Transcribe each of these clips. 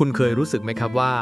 คุณเคยรู้สึกไหมครับว่า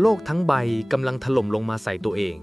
โลกทั้งใบกำลังถล่มลงมาใส่ตัวเอง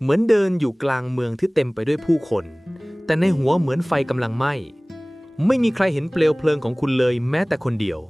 เหมือนเดินอยู่กลางเมืองที่เต็มไปด้วยผู้คน แต่ในหัวเหมือนไฟกำลังไหม้ ไม่มีใครเห็นเปลวเพลิงของคุณเลยแม้แต่คนเดียว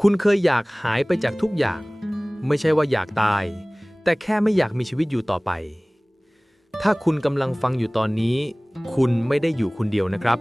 คุณเคยอยากหายไปจากทุกอย่าง ไม่ใช่ว่าอยากตาย แต่แค่ไม่อยากมีชีวิตอยู่ต่อไป ถ้าคุณกำลังฟังอยู่ตอนนี้ คุณไม่ได้อยู่คนเดียวนะครับ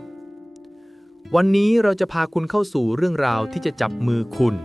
วันนี้เราจะพาคุณเข้าสู่เรื่องราวที่จะจับมือคุณ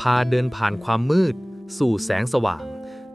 พาเดินผ่านความมืด สู่แสงสว่าง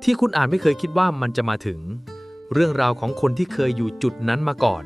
ที่คุณอาจไม่เคยคิดว่ามันจะมาถึง เรื่องราวของคนที่เคยอยู่จุดนั้นมาก่อน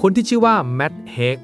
คนที่ชื่อว่าแม t เฮก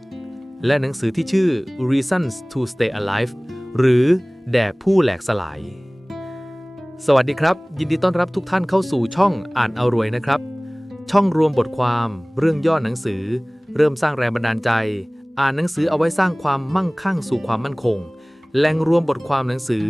และหนังสือที่ชื่อ Reasons to Stay Alive หรือแด่ผู้แหลกสลาย สวัสดีครับ ยินดีต้อนรับทุกท่านเข้าสู่ช่องอ่านเอารวยนะครับ ช่องรวมบทความ เรื่องย่อหนังสือ เริ่มสร้างแรงบันดาลใจ อ่านหนังสือเอาไว้สร้างความมั่งคั่งสู่ความมั่นคง แหล่งรวมบทความหนังสือ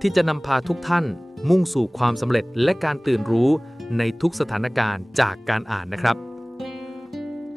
ที่จะนำพาทุกท่าน มุ่งสู่ความสำเร็จและการตื่นรู้ในทุกสถานการณ์จากการอ่านนะครับ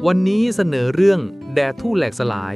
วันนี้เสนอเรื่องแด่ทู่แหลกสลาย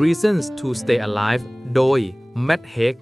Reasons to Stay Alive โดย Matt Haig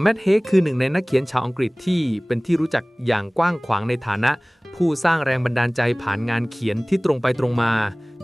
แม t เฮกคือหนึ่งในนักเขียนชาวอังกฤษที่เป็นที่รู้จักอย่างกว้างขวางในฐานะ ผู้สร้างแรงบันดาลใจผ่านงานเขียนที่ตรงไปตรงมา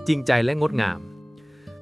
จริงใจและงดงาม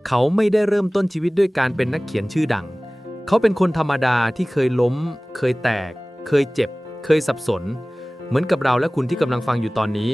เขาไม่ได้เริ่มต้นชีวิตด้วยการเป็นนักเขียนชื่อดัง เขาเป็นคนธรรมดาที่เคยล้ม เคยแตก เคยเจ็บ เคยสับสน เหมือนกับเราและคุณที่กำลังฟังอยู่ตอนนี้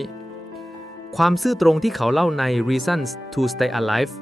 ความซื่อตรงที่เขาเล่าใน Reasons to Stay Alive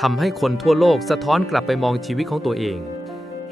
ทำให้คนทั่วโลกสะท้อนกลับไปมองชีวิตของตัวเอง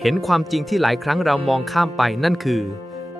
เห็นความจริงที่หลายครั้งเรามองข้ามไปนั่นคือ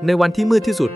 ในวันที่มืดที่สุด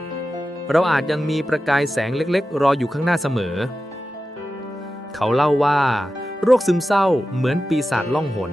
เราอาจยังมีประกายแสงเล็กๆ รออยู่ข้างหน้าเสมอ เขาเล่าว่า โรคซึมเศร้าเหมือนปีศาจล่องหน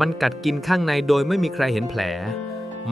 มันกัดกินข้างในโดยไม่มีใครเห็นแผล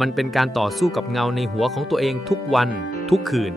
มันเป็นการต่อสู้กับเงาในหัวของตัวเองทุกวัน ทุกคืน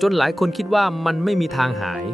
จนหลายคนคิดว่ามันไม่มีทางหาย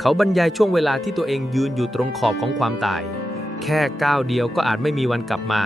เขาบรรยายช่วงเวลาที่ตัวเองยืนอยู่ตรงขอบของความตาย แค่ก้าวเดียวก็อาจไม่มีวันกลับมา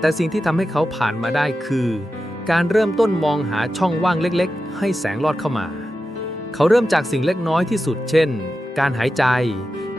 แต่สิ่งที่ทำให้เขาผ่านมาได้คือ การเริ่มต้นมองหาช่องว่างเล็กๆ ให้แสงลอดเข้ามา เขาเริ่มจากสิ่งเล็กน้อยที่สุด เช่น การหายใจ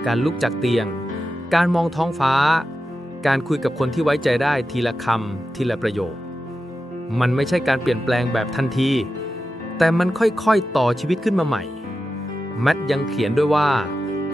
การลุกจากเตียง การมองท้องฟ้า การคุยกับคนที่ไว้ใจได้ทีละคำทีละประโยค มันไม่ใช่การเปลี่ยนแปลงแบบทันที แต่มันค่อยๆต่อชีวิตขึ้นมาใหม่ แมทยังเขียนด้วยว่า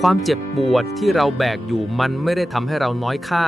ความเจ็บปวดที่เราแบกอยู่มันไม่ได้ทำให้เราน้อยค่า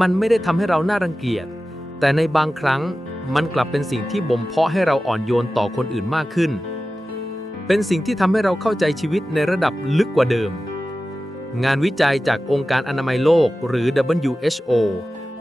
มันไม่ได้ทำให้เราน่ารังเกียจ แต่ในบางครั้งมันกลับเป็นสิ่งที่บ่มเพาะให้เราอ่อนโยนต่อคนอื่นมากขึ้น เป็นสิ่งที่ทำให้เราเข้าใจชีวิตในระดับลึกกว่าเดิม งานวิจัยจากองค์การอนามัยโลกหรือ WHO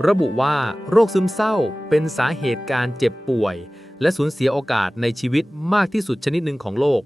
ระบุว่าโรคซึมเศร้าเป็นสาเหตุการเจ็บป่วย และสูญเสียโอกาสในชีวิตมากที่สุดชนิดหนึ่งของโลก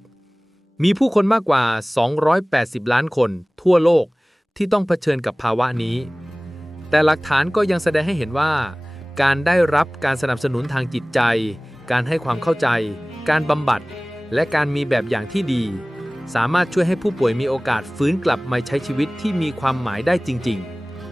มีผู้คนมากกว่า 280 ล้านคนทั่วโลกที่ต้องเผชิญกับภาวะนี้ แต่หลักฐานก็ยังแสดงให้เห็นว่า การได้รับการสนับสนุนทางจิตใจ การให้ความเข้าใจ การบำบัด และการมีแบบอย่างที่ดี สามารถช่วยให้ผู้ป่วยมีโอกาสฟื้นกลับมาใช้ชีวิตที่มีความหมายได้จริง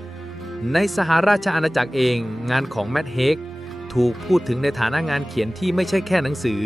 ๆ ในสหราชอาณาจักรเอง งานของแมทเฮกถูกพูดถึงในฐานะงานเขียนที่ไม่ใช่แค่หนังสือ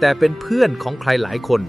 แต่เป็นเพื่อนของใครหลายคน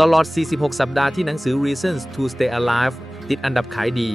ตลอด 46 สัปดาห์ที่หนังสือ Reasons to Stay Alive ติดอันดับขายดี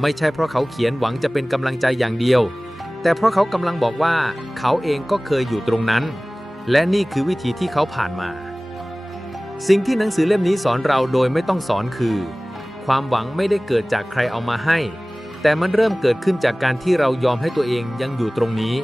ไม่ใช่เพราะเขาเขียนหวังจะเป็นกำลังใจอย่างเดียว แต่เพราะเขากำลังบอกว่าเขาเองก็เคยอยู่ตรงนั้น และนี่คือวิธีที่เขาผ่านมา สิ่งที่หนังสือเล่มนี้สอนเราโดยไม่ต้องสอนคือ ความหวังไม่ได้เกิดจากใครเอามาให้ แต่มันเริ่มเกิดขึ้นจากการที่เรายอมให้ตัวเองยังอยู่ตรงนี้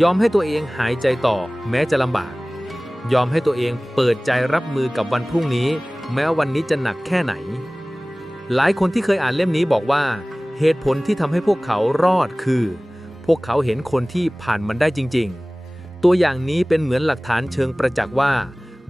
ยอมให้ตัวเองหายใจต่อ แม้จะลำบาก ยอมให้ตัวเองเปิดใจรับมือกับวันพรุ่งนี้ แม้วันนี้จะหนักแค่ไหน หลายคนที่เคยอ่านเล่มนี้บอกว่า เหตุผลที่ทำให้พวกเขารอดคือ พวกเขาเห็นคนที่ผ่านมันได้จริง ๆ ตัวอย่างนี้เป็นเหมือนหลักฐานเชิงประจักษ์ว่า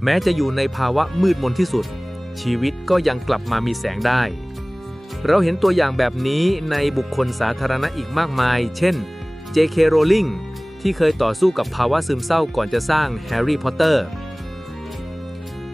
แม้จะอยู่ในภาวะมืดมนที่สุด ชีวิตก็ยังกลับมามีแสงได้ เราเห็นตัวอย่างแบบนี้ในบุคคลสาธารณะอีกมากมาย เช่น J.K. Rowling ที่เคยต่อสู้กับภาวะซึมเศร้าก่อนจะสร้างแฮร์รี่พอตเตอร์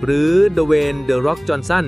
หรือเดเวนเดอะร็อกจอห์นสัน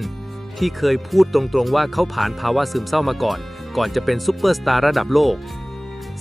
ที่เคยพูดตรงๆว่าเขาผ่านภาวะซึมเศร้ามาก่อน ก่อนจะเป็นซูเปอร์สตาร์ระดับโลก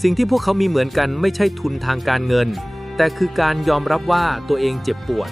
สิ่งที่พวกเขามีเหมือนกันไม่ใช่ทุนทางการเงิน แต่คือการยอมรับว่าตัวเองเจ็บปวด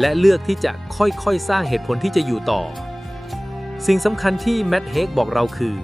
และเลือกที่จะค่อยๆ สร้างเหตุผลที่จะอยู่ต่อ สิ่งสำคัญที่แมทเฮกบอกเราคือ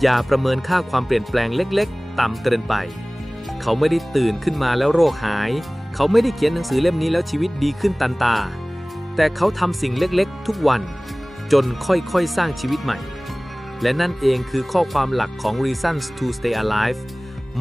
อย่าประเมินค่าความเปลี่ยนแปลงเล็กๆ ต่ำเกินไป เขาไม่ได้ตื่นขึ้นมาแล้วโรคหาย เขาไม่ได้เขียนหนังสือเล่มนี้แล้วชีวิตดีขึ้นตันตา แต่เขาทำสิ่งเล็กๆ ทุกวัน จนค่อยๆ สร้างชีวิตใหม่ และนั่นเองคือข้อความหลักของ Reasons to Stay Alive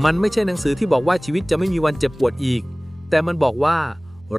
มันไม่ใช่หนังสือที่บอกว่าชีวิตจะไม่มีวันเจ็บปวดอีก แต่มันบอกว่า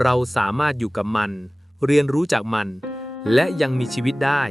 เราสามารถอยู่กับมัน เรียนรู้จากมัน และยังมีชีวิตได้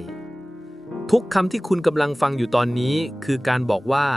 ทุกคำที่คุณกำลังฟังอยู่ตอนนี้ คือการบอกว่า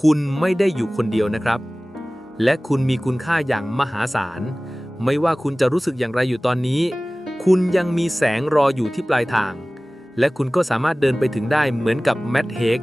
คุณไม่ได้อยู่คนเดียวนะครับ และคุณมีคุณค่าอย่างมหาศาล ไม่ว่าคุณจะรู้สึกอย่างไรอยู่ตอนนี้ คุณยังมีแสงรออยู่ที่ปลายทาง และคุณก็สามารถเดินไปถึงได้เหมือนกับแมดเฮก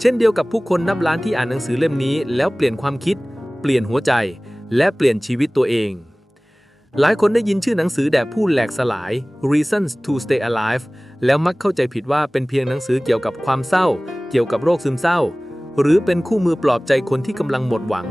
เช่นเดียวกับผู้คนนับล้านที่อ่านหนังสือเล่มนี้ แล้วเปลี่ยนความคิด เปลี่ยนหัวใจ และเปลี่ยนชีวิตตัวเอง หลายคนได้ยินชื่อหนังสือแด่ผู้แหลกสลาย Reasons to Stay Alive แล้วมักเข้าใจผิดว่าเป็นเพียงหนังสือเกี่ยวกับความเศร้า เกี่ยวกับโรคซึมเศร้า หรือเป็นคู่มือปลอบใจคนที่กำลังหมดหวัง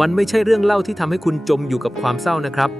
มันไม่ใช่เรื่องเล่าที่ทำให้คุณจมอยู่กับความเศร้านะครับ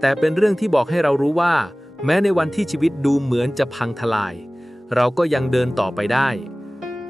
แต่เป็นเรื่องที่บอกให้เรารู้ว่า แม้ในวันที่ชีวิตดูเหมือนจะพังทลาย เราก็ยังเดินต่อไปได้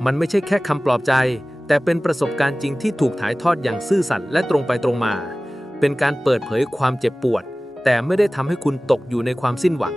มันไม่ใช่แค่คำปลอบใจ แต่เป็นประสบการณ์จริงที่ถูกถ่ายทอดอย่างซื่อสัตย์และตรงไปตรงมา เป็นการเปิดเผยความเจ็บปวด แต่ไม่ได้ทำให้คุณตกอยู่ในความสิ้นหวัง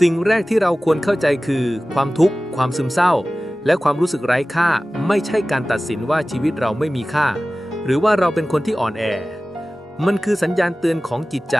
สิ่งแรกที่เราควรเข้าใจคือ ความทุกข์ ความซึมเศร้า และความรู้สึกไร้ค่า ไม่ใช่การตัดสินว่าชีวิตเราไม่มีค่า หรือว่าเราเป็นคนที่อ่อนแอ มันคือสัญญาณเตือนของจิตใจ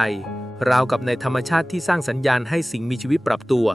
ราวกับในธรรมชาติที่สร้างสัญญาณให้สิ่งมีชีวิตปรับตัว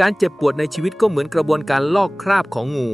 การเจ็บปวดในชีวิตก็เหมือนกระบวนการลอกคราบของงู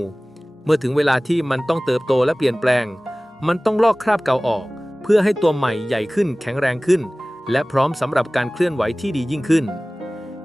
เมื่อถึงเวลาที่มันต้องเติบโตและเปลี่ยนแปลง มันต้องลอกคราบเก่าออก เพื่อให้ตัวใหม่ใหญ่ขึ้นแข็งแรงขึ้น และพร้อมสำหรับการเคลื่อนไหวที่ดียิ่งขึ้น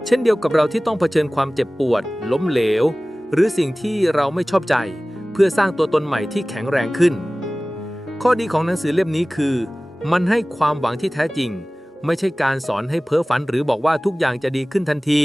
เช่นเดียวกับเราที่ต้องเผชิญความเจ็บปวด ล้มเหลว หรือสิ่งที่เราไม่ชอบใจ เพื่อสร้างตัวตนใหม่ที่แข็งแรงขึ้น ข้อดีของหนังสือเล่มนี้คือ มันให้ความหวังที่แท้จริง ไม่ใช่การสอนให้เพ้อฝันหรือบอกว่าทุกอย่างจะดีขึ้นทันที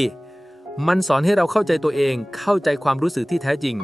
มันสอนให้เราเข้าใจตัวเอง เข้าใจความรู้สึกที่แท้จริง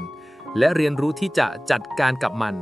และเรียนรู้ที่จะจัดการกับมัน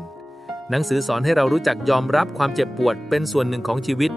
หนังสือสอนให้เรารู้จักยอมรับความเจ็บปวดเป็นส่วนหนึ่งของชีวิต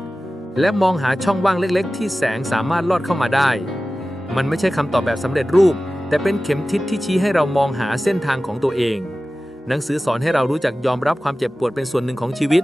และมองหาช่องว่างเล็กๆ ที่แสงสามารถลอดเข้ามาได้ มันไม่ใช่คำตอบแบบสำเร็จรูป แต่เป็นเข็มทิศที่ชี้ให้เรามองหาเส้นทางของตัวเอง หนังสือสอนให้เรารู้จักยอมรับความเจ็บปวดเป็นส่วนหนึ่งของชีวิต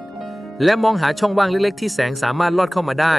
และมองหาช่องว่างเล็กๆ ที่แสงสามารถลอดเข้ามาได้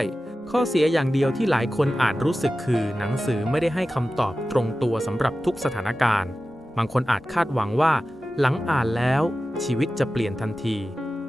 ข้อเสียอย่างเดียวที่หลายคนอาจรู้สึกคือ หนังสือไม่ได้ให้คำตอบตรงตัวสำหรับทุกสถานการณ์ บางคนอาจคาดหวังว่า หลังอ่านแล้วชีวิตจะเปลี่ยนทันที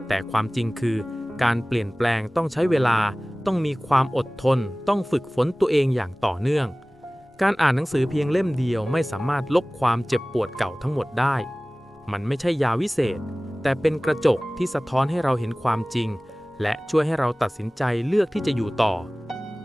แต่ความจริงคือ การเปลี่ยนแปลงต้องใช้เวลา ต้องมีความอดทน ต้องฝึกฝนตัวเองอย่างต่อเนื่อง การอ่านหนังสือเพียงเล่มเดียวไม่สามารถลบความเจ็บปวดเก่าทั้งหมดได้ มันไม่ใช่ยาวิเศษ แต่เป็นกระจกที่สะท้อนให้เราเห็นความจริง และช่วยให้เราตัดสินใจเลือกที่จะอยู่ต่อ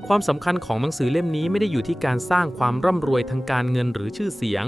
ความสำคัญของหนังสือเล่มนี้ไม่ได้อยู่ที่การสร้างความร่ำรวยทางการเงินหรือชื่อเสียง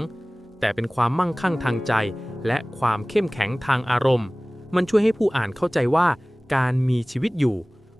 แต่เป็นความมั่งคั่งทางใจ และความเข้มแข็งทางอารมณ์ มันช่วยให้ผู้อ่านเข้าใจว่าการมีชีวิตอยู่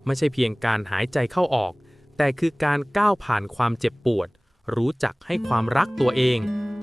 ไม่ใช่เพียงการหายใจเข้าออก แต่คือการก้าวผ่านความเจ็บปวด รู้จักให้ความรักตัวเอง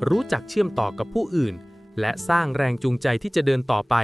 รู้จักเชื่อมต่อกับผู้อื่น และสร้างแรงจูงใจที่จะเดินต่อไป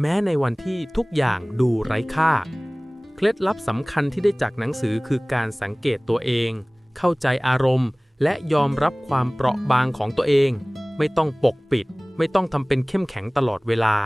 แม้ในวันที่ทุกอย่างดูไร้ค่า เคล็ดลับสำคัญที่ได้จากหนังสือคือการสังเกตตัวเอง เข้าใจอารมณ์ และยอมรับความเปราะบางของตัวเอง ไม่ต้องปกปิด ไม่ต้องทำเป็นเข้มแข็งตลอดเวลา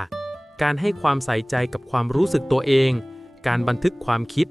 การให้ความใส่ใจกับความรู้สึกตัวเอง การบันทึกความคิด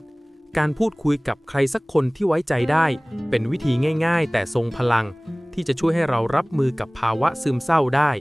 การพูดคุยกับใครสักคนที่ไว้ใจได้ เป็นวิธีง่ายๆ แต่ทรงพลัง ที่จะช่วยให้เรารับมือกับภาวะซึมเศร้าได้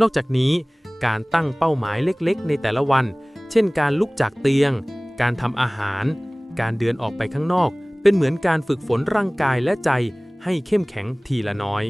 นอกจากนี้ การตั้งเป้าหมายเล็กๆ ในแต่ละวัน เช่น การลุกจากเตียง การทำอาหาร การเดินออกไปข้างนอก เป็นเหมือนการฝึกฝนร่างกายและใจให้เข้มแข็งทีละน้อย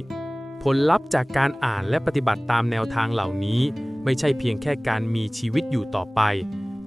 ผลลัพธ์จากการอ่านและปฏิบัติตามแนวทางเหล่านี้ ไม่ใช่เพียงแค่การมีชีวิตอยู่ต่อไป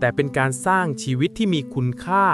แต่เป็นการสร้างชีวิตที่มีคุณค่า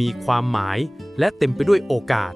มีความหมาย และเต็มไปด้วยโอกาส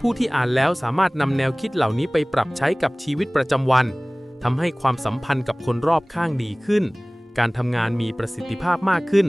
ผู้ที่อ่านแล้วสามารถนำแนวคิดเหล่านี้ไปปรับใช้กับชีวิตประจำวันทำให้ความสัมพันธ์กับคนรอบข้างดีขึ้น การทำงานมีประสิทธิภาพมากขึ้น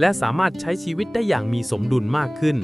และสามารถใช้ชีวิตได้อย่างมีสมดุลมากขึ้น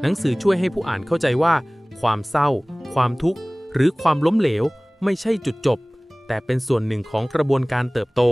หนังสือช่วยให้ผู้อ่านเข้าใจว่า ความเศร้า ความทุกข์ หรือความล้มเหลว ไม่ใช่จุดจบ แต่เป็นส่วนหนึ่งของกระบวนการเติบโต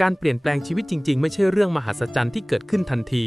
การเปลี่ยนแปลงชีวิตจริง ๆ ไม่ใช่เรื่องมหัศจรรย์ที่เกิดขึ้นทันที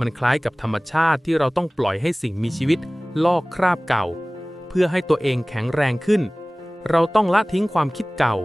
มันคล้ายกับธรรมชาติที่เราต้องปล่อยให้สิ่งมีชีวิต ลอกคราบเก่า เพื่อให้ตัวเองแข็งแรงขึ้น เราต้องละทิ้งความคิดเก่า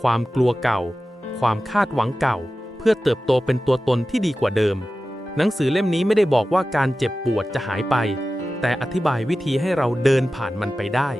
ความกลัวเก่า ความคาดหวังเก่า เพื่อเติบโตเป็นตัวตนที่ดีกว่าเดิม หนังสือเล่มนี้ไม่ได้บอกว่าการเจ็บปวดจะหายไป แต่อธิบายวิธีให้เราเดินผ่านมันไปได้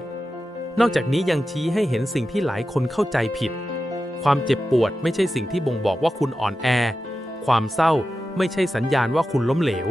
นอกจากนี้ยังชี้ให้เห็นสิ่งที่หลายคนเข้าใจผิด ความเจ็บปวดไม่ใช่สิ่งที่บ่งบอกว่าคุณอ่อนแอ ความเศร้าไม่ใช่สัญญาณว่าคุณล้มเหลว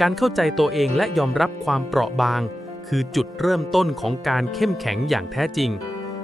การเข้าใจตัวเองและยอมรับความเปราะบาง คือจุดเริ่มต้นของการเข้มแข็งอย่างแท้จริง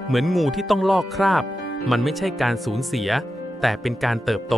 เหมือนงูที่ต้องลอกคราบ มันไม่ใช่การสูญเสีย แต่เป็นการเติบโต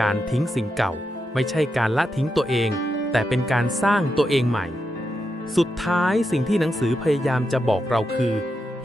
การทิ้งสิ่งเก่า ไม่ใช่การละทิ้งตัวเอง แต่เป็นการสร้างตัวเองใหม่ สุดท้ายสิ่งที่หนังสือพยายามจะบอกเราคือ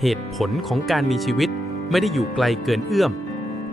เหตุผลของการมีชีวิต ไม่ได้อยู่ไกลเกินเอื้อม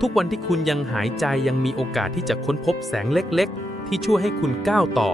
ทุกวันที่คุณยังหายใจยังมีโอกาสที่จะค้นพบแสงเล็กๆ ที่ช่วยให้คุณก้าวต่อ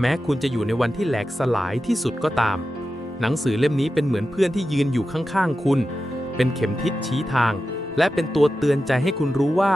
แม้คุณจะอยู่ในวันที่แหลกสลายที่สุดก็ตาม หนังสือเล่มนี้เป็นเหมือนเพื่อนที่ยืนอยู่ข้างๆคุณ เป็นเข็มทิศชี้ทาง และเป็นตัวเตือนใจให้คุณรู้ว่า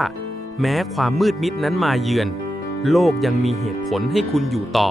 แม้ความมืดมิดนั้นมาเยือน โลกยังมีเหตุผลให้คุณอยู่ต่อ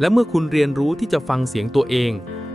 และเมื่อคุณเรียนรู้ที่จะฟังเสียงตัวเอง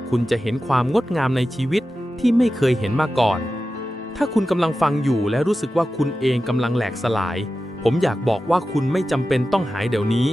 คุณจะเห็นความงดงามในชีวิตที่ไม่เคยเห็นมาก่อน ถ้าคุณกำลังฟังอยู่และรู้สึกว่าคุณเองกำลังแหลกสลาย ผมอยากบอกว่าคุณไม่จำเป็นต้องหายเดี๋ยวนี้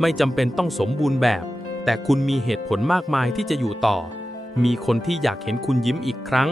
ไม่จำเป็นต้องสมบูรณ์แบบ แต่คุณมีเหตุผลมากมายที่จะอยู่ต่อ มีคนที่อยากเห็นคุณยิ้มอีกครั้ง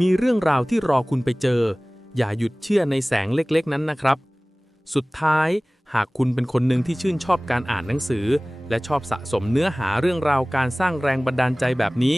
มีเรื่องราวที่รอคุณไปเจอ อย่าหยุดเชื่อในแสงเล็กๆ นั้นนะครับ สุดท้ายหากคุณเป็นคนหนึ่งที่ชื่นชอบการอ่านหนังสือ และชอบสะสมเนื้อหาเรื่องราวการสร้างแรงบันดาลใจแบบนี้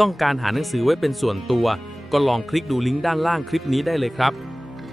ต้องการหาหนังสือไว้เป็นส่วนตัว ก็ลองคลิกดูลิงก์ด้านล่างคลิปนี้ได้เลยครับ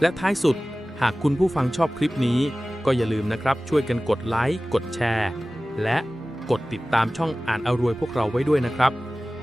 และท้ายสุด หากคุณผู้ฟังชอบคลิปนี้ ก็อย่าลืมนะครับ ช่วยกันกดไลค์กดแชร์ และกดติดตามช่องอ่านเอารวยพวกเราไว้ด้วยนะครับ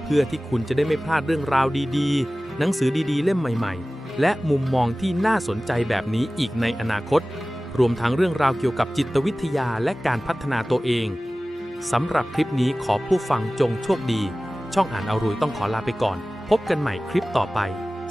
เพื่อที่คุณจะได้ไม่พลาดเรื่องราวดีๆ หนังสือดีๆ เล่มใหม่ ๆ และมุมมองที่น่าสนใจแบบนี้อีกในอนาคต รวมทั้งเรื่องราวเกี่ยวกับจิตวิทยาและการพัฒนาตัวเองสำหรับคลิปนี้ขอผู้ฟังจงโชคดี ช่องอ่านเอารวยต้องขอลาไปก่อน พบกันใหม่คลิปต่อไป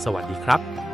สวัสดีครับ